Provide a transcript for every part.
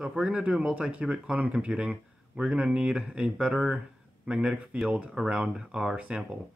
So if we're going to do multi-qubit quantum computing, we're going to need a better magnetic field around our sample.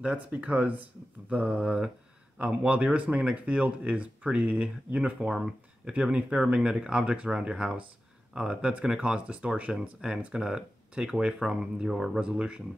That's because the um, while the Earth's magnetic field is pretty uniform, if you have any ferromagnetic objects around your house, uh, that's going to cause distortions and it's going to take away from your resolution.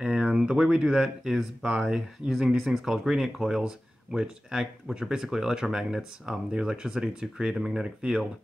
And the way we do that is by using these things called gradient coils, which act, which are basically electromagnets. Um, they use electricity to create a magnetic field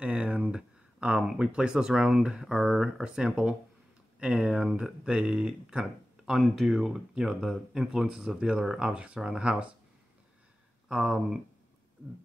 and um, we place those around our, our sample and they kind of undo you know the influences of the other objects around the house. Um,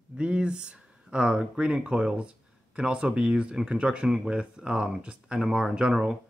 these uh, gradient coils can also be used in conjunction with um, just NMR in general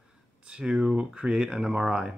to create an MRI.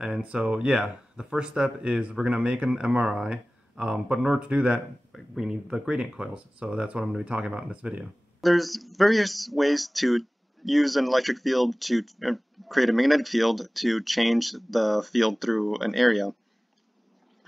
And so yeah, the first step is we're going to make an MRI, um, but in order to do that, we need the gradient coils. So that's what I'm going to be talking about in this video. There's various ways to use an electric field to uh, create a magnetic field to change the field through an area.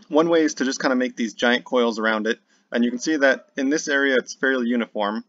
One way is to just kind of make these giant coils around it, and you can see that in this area it's fairly uniform,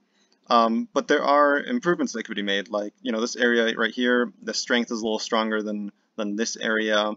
um, but there are improvements that could be made, like, you know, this area right here, the strength is a little stronger than, than this area,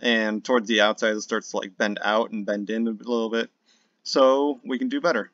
and towards the outside it starts to like bend out and bend in a little bit, so we can do better.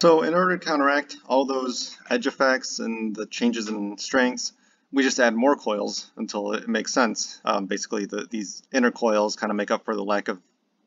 So in order to counteract all those edge effects and the changes in strengths, we just add more coils until it makes sense. Um, basically, the, these inner coils kind of make up for the lack of,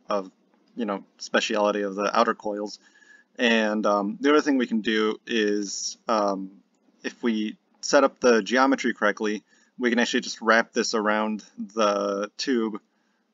of you know, speciality of the outer coils. And um, the other thing we can do is um, if we set up the geometry correctly, we can actually just wrap this around the tube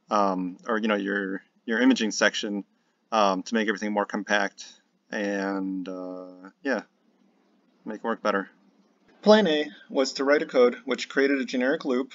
um, or, you know, your, your imaging section um, to make everything more compact and uh, yeah, make work better. Plan A was to write a code which created a generic loop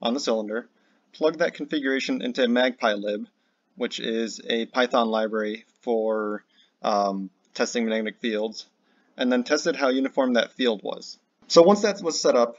on the cylinder, plug that configuration into magpylib, which is a Python library for um, testing magnetic fields, and then tested how uniform that field was. So once that was set up,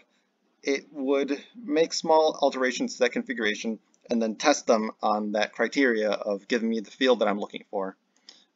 it would make small alterations to that configuration and then test them on that criteria of giving me the field that I'm looking for.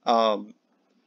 Um,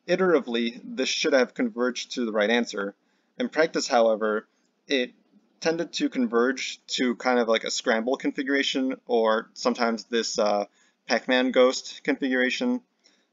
Iteratively, this should have converged to the right answer. In practice, however, it tended to converge to kind of like a scramble configuration or sometimes this uh, Pac-Man ghost configuration,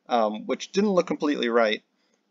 um, which didn't look completely right.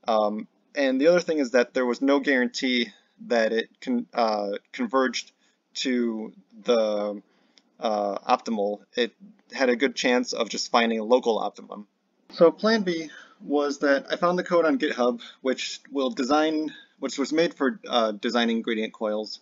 Um, and the other thing is that there was no guarantee that it con uh, converged to the uh, optimal. It had a good chance of just finding a local optimum. So plan B was that I found the code on GitHub, which will design, which was made for uh, designing gradient coils,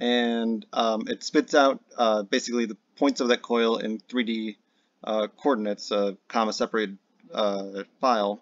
and um, it spits out uh, basically the points of that coil in 3D uh, coordinates, a comma separated uh, file.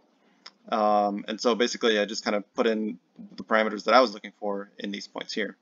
Um, and so basically I just kind of put in the parameters that I was looking for in these points here.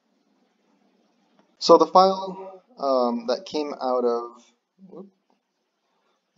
So the file um, that came out of, whoop,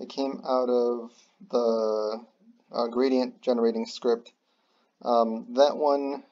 it came out of the uh, gradient generating script. Um, that one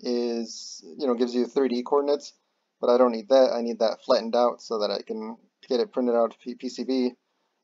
is, you know, gives you 3D coordinates, but I don't need that. I need that flattened out so that I can get it printed out to PCB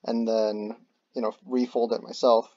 and then, you know, refold it myself.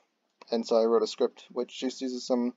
And so I wrote a script which just uses some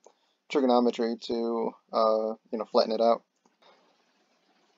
trigonometry to, uh, you know, flatten it out.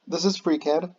This is FreeCAD.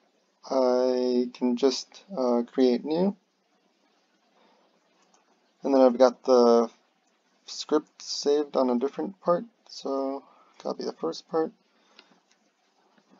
I can just uh, create new. And then I've got the script saved on a different part, so copy the first part.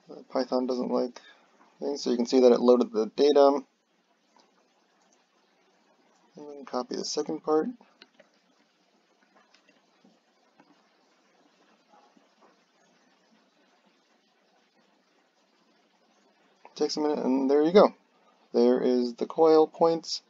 Uh, Python doesn't like things, so you can see that it loaded the data. And then copy the second part. Takes a minute, and there you go. There is the coil points.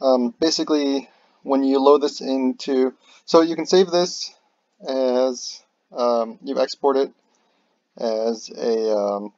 Um, basically, when you load this into, so you can save this as, um, you export it as a um,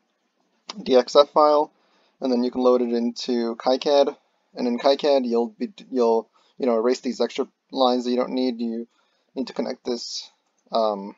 DXF file, and then you can load it into KiCad, and in KiCad you'll be, you'll, you know, erase these extra lines that you don't need. You need to connect this, um,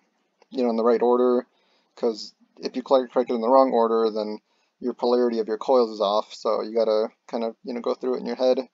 you know, in the right order, because if you correct it in the wrong order, then your polarity of your coils is off, so you gotta kind of, you know, go through it in your head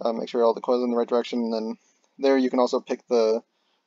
uh, make sure all the coils are in the right direction, and then there you can also pick the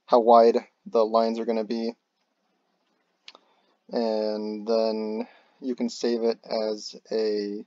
how wide the lines are going to be. and then you can save it as a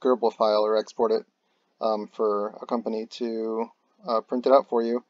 Gerber file or export it um, for a company to uh, print it out for you.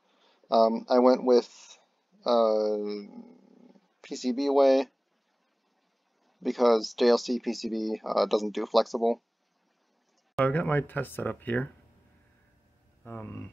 Um, I went with uh, PCBWay because JLC PCB uh, doesn't do flexible. I've got my test set up here. Um,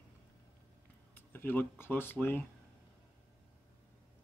if you look closely,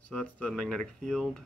so that's the magnetic field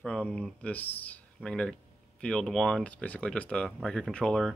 from this magnetic field wand. It's basically just a microcontroller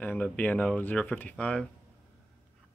and a BNO 055.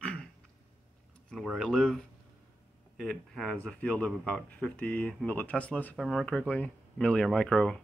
and where I live, it has a field of about 50 milliteslas, if I remember correctly. Milli or micro,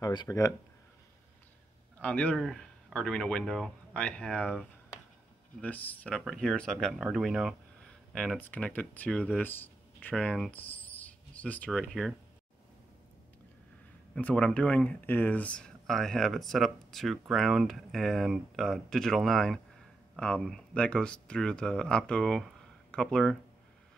I always forget. On the other Arduino window, I have this set up right here. So I've got an Arduino, and it's connected to this transistor right here. And so what I'm doing is I have it set up to ground and uh, digital 9. Um, that goes through the opto coupler,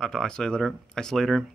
opto isolator, isolator.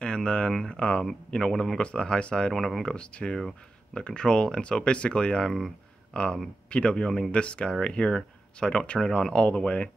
And then, um, you know, one of them goes to the high side, one of them goes to the control. And so basically I'm um, PWMing this guy right here so I don't turn it on all the way.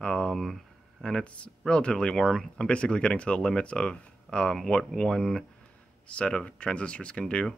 Um, and it's relatively warm. I'm basically getting to the limits of um, what one set of transistors can do.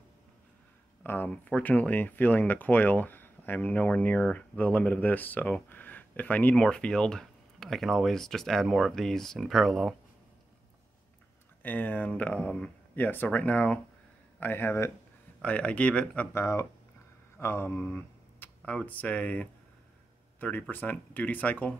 Um, fortunately, feeling the coil, I'm nowhere near the limit of this, so if I need more field, I can always just add more of these in parallel. And um, yeah, so right now I have it, I, I gave it about, um, I would say 30% duty cycle,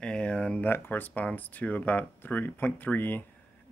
and that corresponds to about 3.3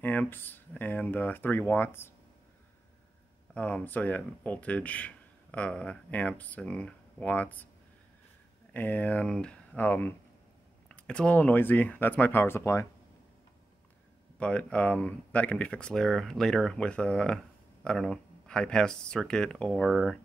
amps and uh, 3 watts. Um, so yeah, voltage, uh, amps and watts. And um, it's a little noisy. That's my power supply. But um, that can be fixed later, later with a, I don't know, high pass circuit or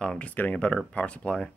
um, just getting a better power supply.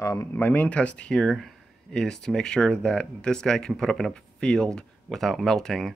Um, my main test here is to make sure that this guy can put up in a field without melting.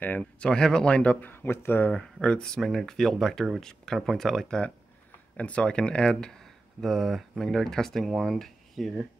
And so I have it lined up with the Earth's magnetic field vector, which kind of points out like that. And so I can add the magnetic testing wand here.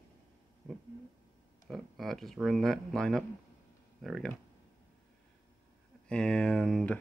Oh, just ruined that lineup. There we go. And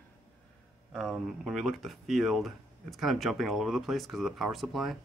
um, when we look at the field, it's kind of jumping all over the place because of the power supply.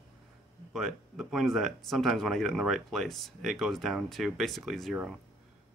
But the point is that sometimes when I get it in the right place, it goes down to basically zero,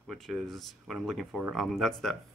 which is what I'm looking for. Um, that's that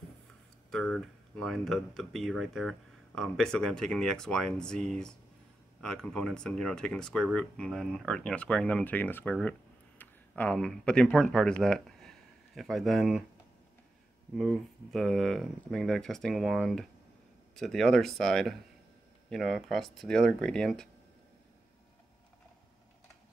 third line, the, the B right there. Um, basically, I'm taking the X, Y, and Z uh, components and, you know, taking the square root and then, or, you know, squaring them and taking the square root. Um, but the important part is that if I then move the magnetic testing wand to the other side, you know, across to the other gradient,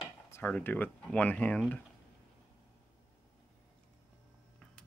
it's hard to do with one hand.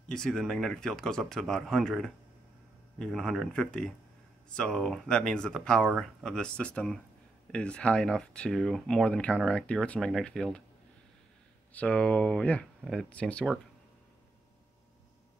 You see the magnetic field goes up to about 100 even 150. So that means that the power of this system is high enough to more than counteract the Earth's magnetic field. So yeah, it seems to work.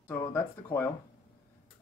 So that's the coil.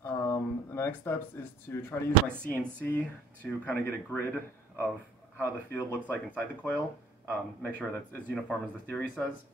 Um, the next steps is to try to use my CNC to kind of get a grid of how the field looks like inside the coil, um, make sure that's as uniform as the theory says.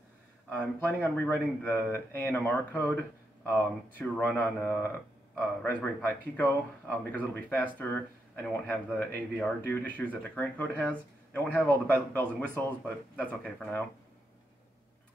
I'm planning on rewriting the ANMR code um, to run on a uh, Raspberry Pi Pico um, because it'll be faster and it won't have the AVRDUDE issues that the current code has. It won't have all the bells and whistles, but that's okay for now.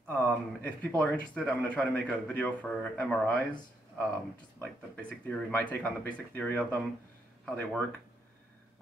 Um, if people are interested, I'm going to try to make a video for MRIs, um, just like the basic theory, my take on the basic theory of them, how they work.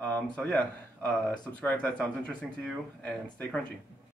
Um, so yeah, uh, subscribe if that sounds interesting to you, and stay crunchy.